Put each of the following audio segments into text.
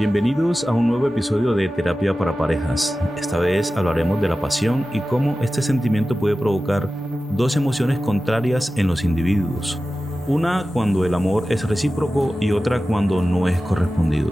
Bienvenidos a un nuevo episodio de Terapia para Parejas. Esta vez hablaremos de la pasión y cómo este sentimiento puede provocar dos emociones contrarias en los individuos. Una cuando el amor es recíproco y otra cuando no es correspondido.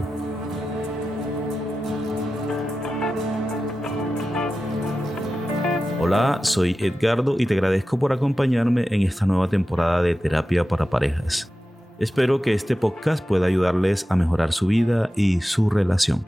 Hola, soy Edgardo y te agradezco por acompañarme en esta nueva temporada de Terapia para Parejas. Espero que este podcast pueda ayudarles a mejorar su vida y su relación.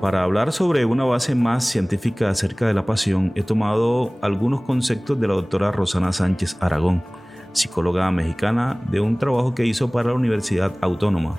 Para hablar sobre una base más científica acerca de la pasión, he tomado algunos conceptos de la doctora Rosana Sánchez Aragón, psicóloga mexicana, de un trabajo que hizo para la Universidad Autónoma.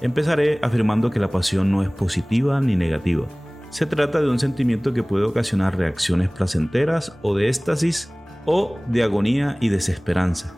Empezaré afirmando que la pasión no es positiva ni negativa se trata de un sentimiento que puede ocasionar reacciones placenteras o de éxtasis o de agonía y desesperanza.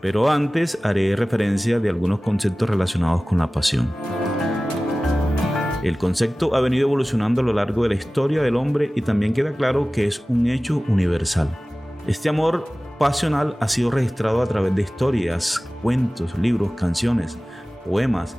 Pero antes haré referencia de algunos conceptos relacionados con la pasión. El concepto ha venido evolucionando a lo largo de la historia del hombre y también queda claro que es un hecho universal. Este amor pasional ha sido registrado a través de historias, cuentos, libros, canciones, poemas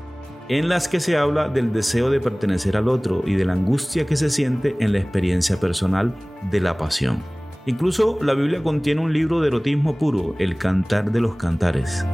en las que se habla del deseo de pertenecer al otro y de la angustia que se siente en la experiencia personal de la pasión. Incluso la Biblia contiene un libro de erotismo puro, El Cantar de los Cantares.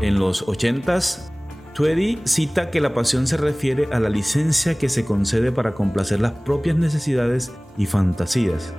En los 80s, Tweedy cita que la pasión se refiere a la licencia que se concede para complacer las propias necesidades y fantasías,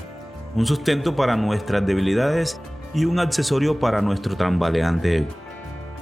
un sustento para nuestras debilidades y un accesorio para nuestro tambaleante ego.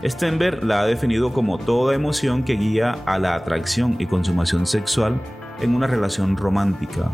Stenberg la ha definido como toda emoción que guía a la atracción y consumación sexual en una relación romántica.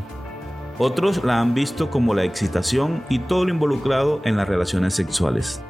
Otros la han visto como la excitación y todo lo involucrado en las relaciones sexuales,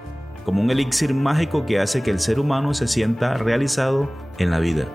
como un elixir mágico que hace que el ser humano se sienta realizado en la vida.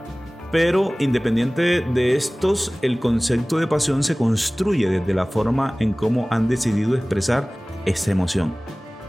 Pero independiente de estos, el concepto de pasión se construye desde la forma en cómo han decidido expresar esta emoción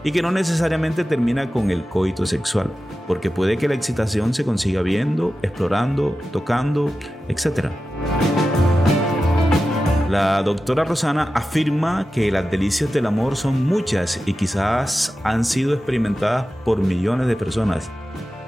y que no necesariamente termina con el coito sexual, porque puede que la excitación se consiga viendo, explorando, tocando, etc. La doctora Rosana afirma que las delicias del amor son muchas y quizás han sido experimentadas por millones de personas.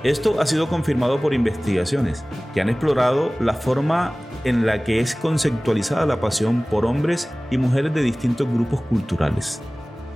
Esto ha sido confirmado por investigaciones que han explorado la forma en la que es conceptualizada la pasión por hombres y mujeres de distintos grupos culturales.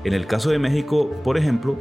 En el caso de México, por ejemplo,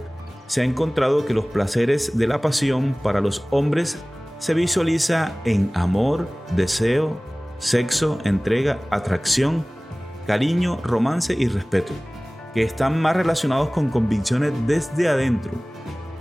se ha encontrado que los placeres de la pasión para los hombres se visualiza en amor, deseo, sexo, entrega, atracción, cariño, romance y respeto, que están más relacionados con convicciones desde adentro,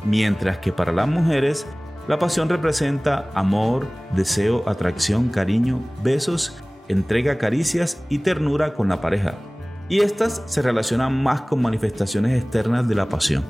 mientras que para las mujeres la pasión representa amor, deseo, atracción, cariño, besos, entrega, caricias y ternura con la pareja y estas se relacionan más con manifestaciones externas de la pasión.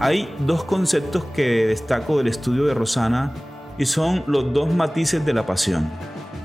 Hay dos conceptos que destaco del estudio de Rosana y son los dos matices de la pasión,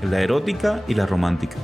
la erótica y la romántica.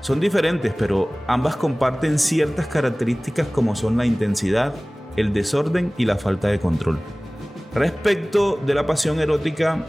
Son diferentes, pero ambas comparten ciertas características como son la intensidad, el desorden y la falta de control. Respecto de la pasión erótica,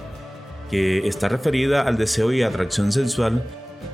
que está referida al deseo y atracción sensual,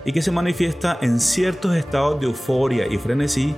y que se manifiesta en ciertos estados de euforia y frenesí,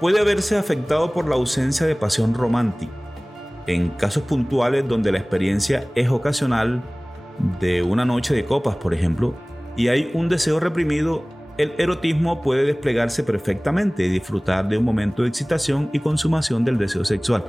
puede haberse afectado por la ausencia de pasión romántica. En casos puntuales donde la experiencia es ocasional, de una noche de copas por ejemplo, y hay un deseo reprimido, el erotismo puede desplegarse perfectamente y disfrutar de un momento de excitación y consumación del deseo sexual.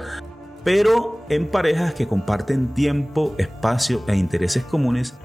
Pero en parejas que comparten tiempo, espacio e intereses comunes,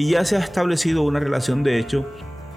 y ya se ha establecido una relación de hecho,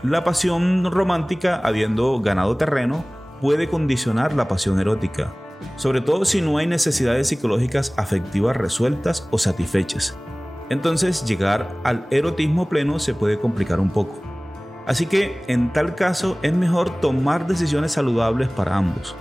la pasión romántica, habiendo ganado terreno, puede condicionar la pasión erótica, sobre todo si no hay necesidades psicológicas afectivas resueltas o satisfechas. Entonces llegar al erotismo pleno se puede complicar un poco. Así que en tal caso es mejor tomar decisiones saludables para ambos.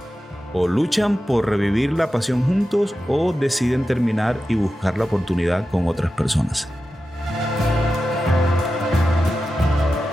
O luchan por revivir la pasión juntos o deciden terminar y buscar la oportunidad con otras personas.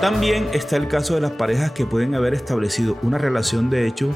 También está el caso de las parejas que pueden haber establecido una relación de hecho,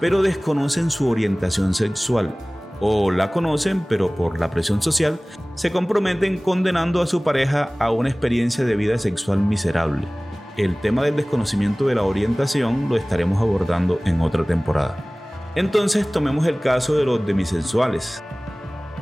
pero desconocen su orientación sexual, o la conocen, pero por la presión social, se comprometen condenando a su pareja a una experiencia de vida sexual miserable. el tema del desconocimiento de la orientación lo estaremos abordando en otra temporada. Entonces tomemos el caso de los demisensuales,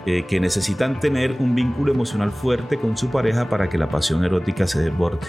eh, que necesitan tener un vínculo emocional fuerte con su pareja para que la pasión erótica se desborde.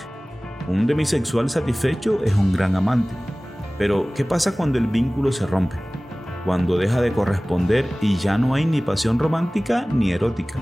Un demisexual satisfecho es un gran amante, pero ¿qué pasa cuando el vínculo se rompe? Cuando deja de corresponder y ya no hay ni pasión romántica ni erótica.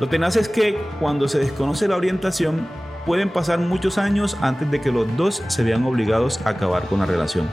Lo tenaz es que cuando se desconoce la orientación, pueden pasar muchos años antes de que los dos se vean obligados a acabar con la relación.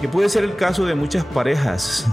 Que puede ser el caso de muchas parejas.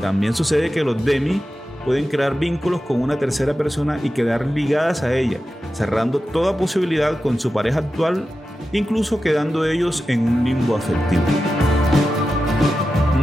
También sucede que los demi pueden crear vínculos con una tercera persona y quedar ligadas a ella, cerrando toda posibilidad con su pareja actual, incluso quedando ellos en un limbo afectivo.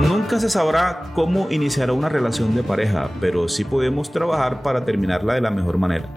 Nunca se sabrá cómo iniciará una relación de pareja, pero sí podemos trabajar para terminarla de la mejor manera.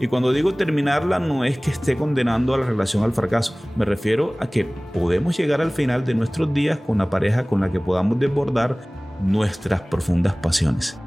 Y cuando digo terminarla no es que esté condenando a la relación al fracaso, me refiero a que podemos llegar al final de nuestros días con la pareja con la que podamos desbordar nuestras profundas pasiones.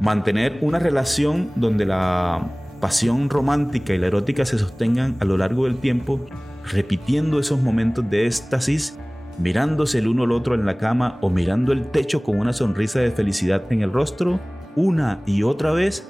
Mantener una relación donde la pasión romántica y la erótica se sostengan a lo largo del tiempo, repitiendo esos momentos de éxtasis, mirándose el uno al otro en la cama o mirando el techo con una sonrisa de felicidad en el rostro, una y otra vez,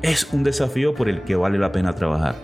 es un desafío por el que vale la pena trabajar.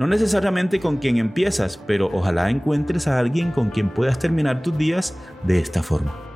No necesariamente con quien empiezas, pero ojalá encuentres a alguien con quien puedas terminar tus días de esta forma.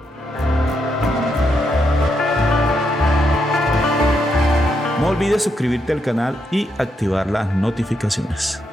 No olvides suscribirte al canal y activar las notificaciones.